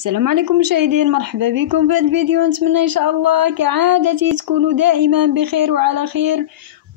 السلام عليكم مشاهدين مرحبا بكم في هذا الفيديو. نتمنى إن شاء الله كعادتي تكونوا دائما بخير وعلى خير.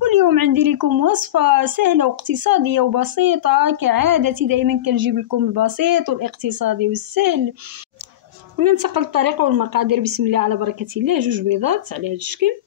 واليوم عندي لكم وصفة سهلة واقتصادية وبسيطة. كعادتي دائما كنجيب لكم البسيط والاقتصادي والسهل. وننتقل الطريقة والمقادير. بسم الله على بركة الله. جوج بيضات على هذا الشكل.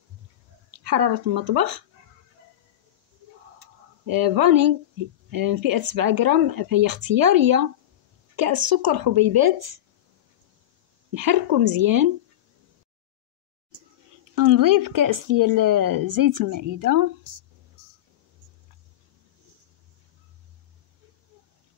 حرارة المطبخ. آه، فاني. آه، فئة سبعة غرام. فهي اختيارية. كأس سكر حبيبات. نحركو مزيان. نضيف كأس ديال زيت المائدة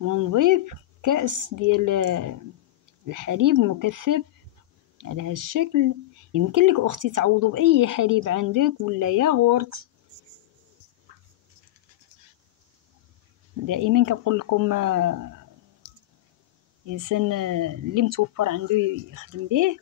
ونضيف كأس ديال الحليب المكثف على هذا الشكل. يمكن لك أختي تعوضوا بأي حليب عندك ولا ياغورت. دائما كنقول لكم الانسان اللي متوفر عنده يخدم به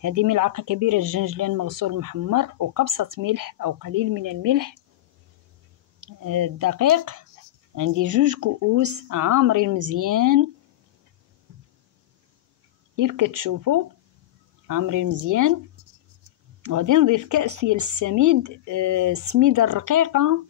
هذه ملعقة كبيرة الجنجلان مغسول محمر وقبصة ملح أو قليل من الملح. الدقيق عندي جوج كؤوس عامرين مزيان. كيف كتشوفوا؟ عامرين مزيان. وغادي نضيف كأس ديال السميد السميده الرقيقة.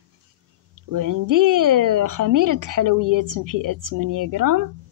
وعندي خميرة الحلويات من فئة 8 غرام.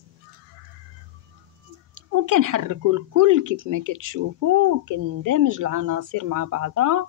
وكنحركو الكل كيف ما كتشوفوا كندمج العناصر مع بعضها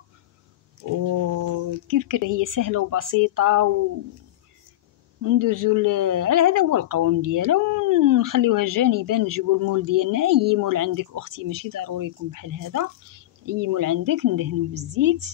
وكيف كده هي سهلة وبسيطة و ندوزو على هذا هو القوام ديالها. ونخليوها جانبا نجيبو المول ديالنا أي مول عندك أختي ماشي ضروري يكون بحال هذا. أي مول عندك ندهنو بالزيت.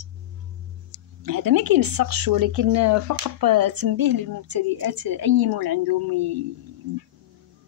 هذا ما كيلصقش ولكن فقط تنبيه للمبتدئات أي مول عندهم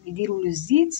يديروا له الزيت.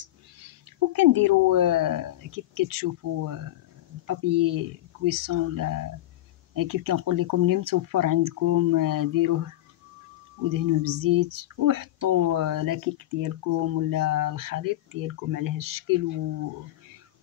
وكنديرو آه، كيف كتشوفوا آه، بابي كويسون ولا آه، كيف كنقول لكم اللي متوفر عندكم ديروه ودهنوه بالزيت وحطوا لاكيك ديالكم ولا الخليط ديالكم على هذا الشكل و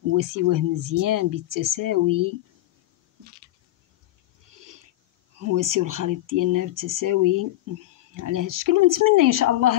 وسيوه مزيان بالتساوي. وسيو الخليط ديالنا بالتساوي. على هذا الشكل ونتمنى إن شاء الله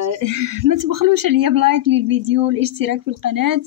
ما تبخلوش عليا ب like للفيديو الاشتراك في القناة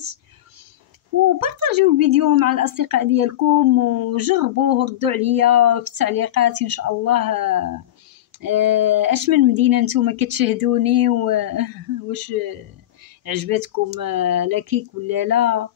وبارطاجيو الفيديو مع الأصدقاء ديالكم وجربوه وردوا عليا في التعليقات إن شاء الله آه، أش من مدينة نتوما كتشاهدوني واش عجبتكم آه، لاكيك ولا لا.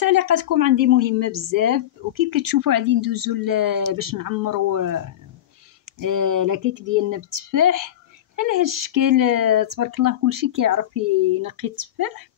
تعليقاتكم عندي مهمة بزاف وكيف كتشوفوا غادي ندوزو باش نعمروا آه، لاكيك ديالنا بالتفاح على هاد الشكل آه، تبارك الله كلشي كيعرف ينقي التفاح.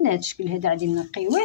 على هاد الشكل هذا غادي نقيوه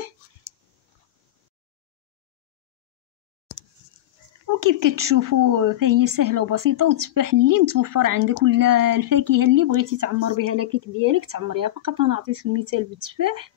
وكيف كتشوفوا فهي سهلة وبسيطة والتفاح اللي متوفر عندك ولا الفاكهة اللي بغيتي تعمر بها لاكيك ديالك تعمريها فقط. أنا عطيت المثال بالتفاح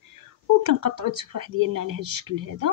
وكنقطعوا التفاح ديالنا على هاد الشكل هذا.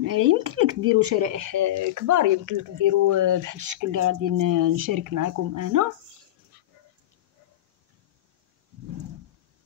يمكن لك ديروا شرائح كبار يمكن لك ديروا بحال الشكل اللي غادي نشارك معكم أنا.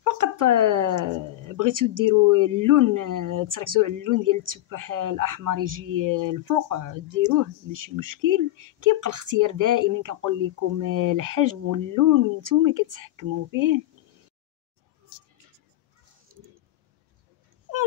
فقط آه، بغيتو ديروا اللون آه، تركزوا على اللون ديال التفاح الأحمر يجي الفوق ديروه ماشي مشكل. كيبقى الاختيار دائما كنقول لكم آه، الحجم واللون نتوما كتحكموا فيه.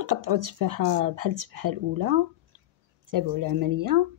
نقطعو التفاحة بحال التفاحة الأولى. تابعوا العملية.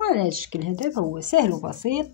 وعلى هذا الشكل هذا فهو سهل وبسيط.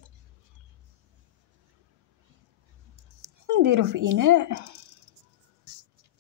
نديرو في إناء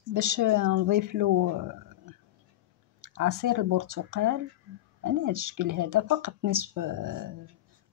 باش نضيف له عصير البرتقال. على هذا الشكل هذا فقط نصف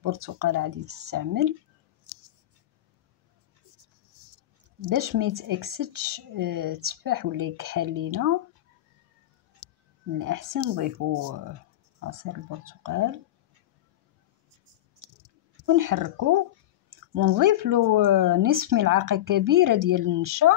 برتقال غادي تستعمل باش ما يتأكسدش آه، تفاح ولا يكحل لينا من الأحسن نضيفو عصير البرتقال ونحركو ونضيف له آه، نصف ملعقة كبيرة ديال النشا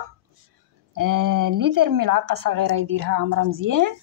آه اللي دار ملعقة صغيرة يديرها عمرة مزيان.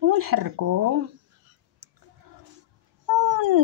ونحركو.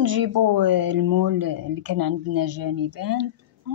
نجيبو المول اللي كان عندنا جانبا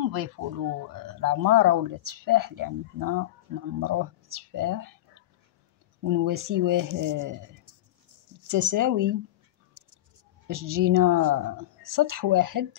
نضيفو له العمارة ولا التفاح اللي عندنا نعمروه بالتفاح ونواسيوه بالتساوي باش تجينا سطح واحد.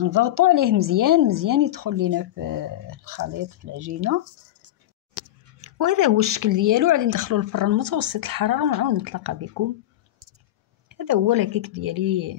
نضغطو عليه مزيان مزيان يدخل لينا في الخليط في العجينة. وهذا هو الشكل ديالو غادي ندخلو الفران متوسط الحرارة ونعاود نتلاقى بكم. هذا هو الكيك ديالي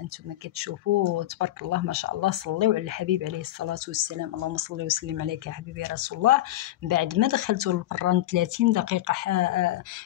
أنتم كتشوفوا تبارك الله ما شاء الله صليو على الحبيب عليه الصلاة والسلام. اللهم صل وسلم عليك يا حبيبي رسول الله. بعد ما دخلته للفران 30 دقيقة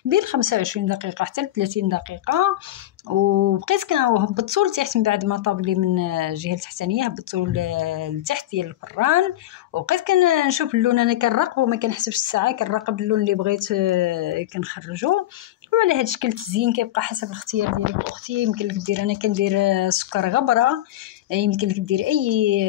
بين 25 دقيقة حتى 30 دقيقة. وبقيت كنهبطو لتحت من بعد ما طاب لي من الجهه التحتانيه هبطو لتحت ديال الفران. وبقيت كنشوف اللون أنا كنراقب وما كنحسبش الساعة كنراقب اللون اللي بغيت كنخرجو. وعلى هاد الشكل التزيين كيبقى حسب الاختيار ديالك أختي يمكن لك دير أنا كندير سكر غبرة. يمكن لك دير أي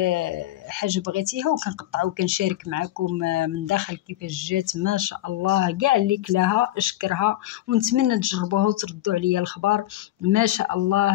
حاجة بغيتيها وكنقطع وكنشارك معكم من داخل كيفاش جات. ما شاء الله كاع اللي كلاها شكرها ونتمنى تجربوها وتردوا عليا الخبر. ما شاء الله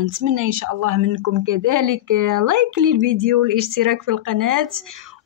نتمنى إن شاء الله منكم كذلك like للفيديو والاشتراك في القناة.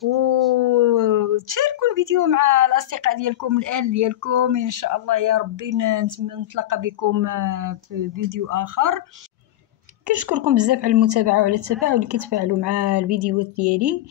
وتشاركوا الفيديو مع الأصدقاء ديالكم الاهل ديالكم. إن شاء الله يا ربي نتلاقى بكم في فيديو آخر. كنشكركم بزاف على المتابعة وعلى التفاعل اللي كتفاعلوا مع الفيديوهات ديالي.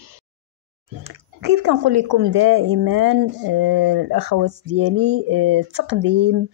كيف كنقول لكم دائما آه الأخوات ديالي آه التقديم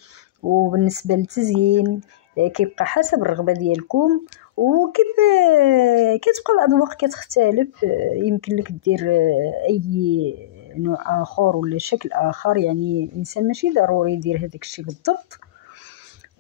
وبالنسبة للتزيين آه كيبقى حسب الرغبة ديالكم. وكيف كتبقى الاذواق كتختلف يمكن لك دير أي نوع آخر ولا شكل آخر. يعني الإنسان ماشي ضروري يدير هذاك الشيء بالضبط.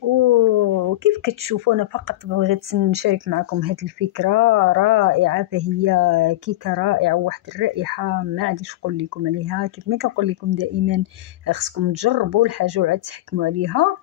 وكيف كتشوفوا؟ أنا فقط بغيت نشارك معكم هذه الفكرة رائعة فهي كيكة رائعة وواحد الرائحة. ما عادش نقول لكم عليها. كيف ما كنقول لكم دائما خصكم تجربوا الحاجة وعاد تحكموا عليها.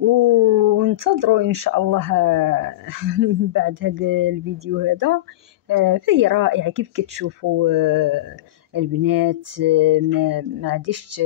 وانتظروا إن شاء الله بعد هذا الفيديو هذا. فهي رائعة كيف كتشوفوا البنات. ما عادش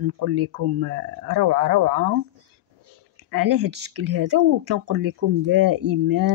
نقول لكم روعة روعة. على هذا الشكل هذا وكنقول لكم دائما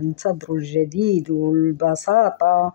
انتظروا الجديد والبساطة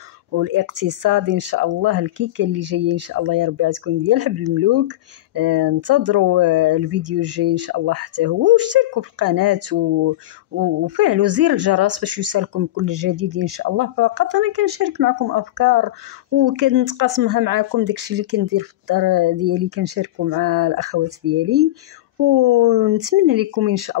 والاقتصاد إن شاء الله الكيكة اللي جاية إن شاء الله يا ربي تكون ديال حب الملوك. آه انتظروا الفيديو الجاي إن شاء الله حتى هو واشتركوا في القناة و... وفعلوا زر الجرس باش يوصلكم كل جديد إن شاء الله. فقط أنا كنشارك معكم أفكار وكنتقاسمها معكم داكشي اللي كندير في الدار ديالي كنشاركو مع الأخوات ديالي. ونتمنى لكم إن شاء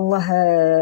الله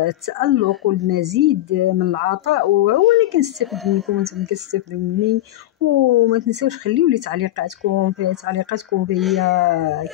التالق والمزيد من العطاء. اللي كنستافد منكم وأنتم كتستافدوا مني. وما تنساوش خليو لي تعليقاتكم في تعليقاتكم فهي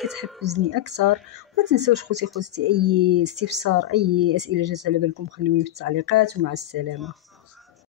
كتحفزني أكثر. ما تنساوش خوتي خوتي أي استفسار أي أسئلة جات على بالكم خليوني في التعليقات. ومع السلامة.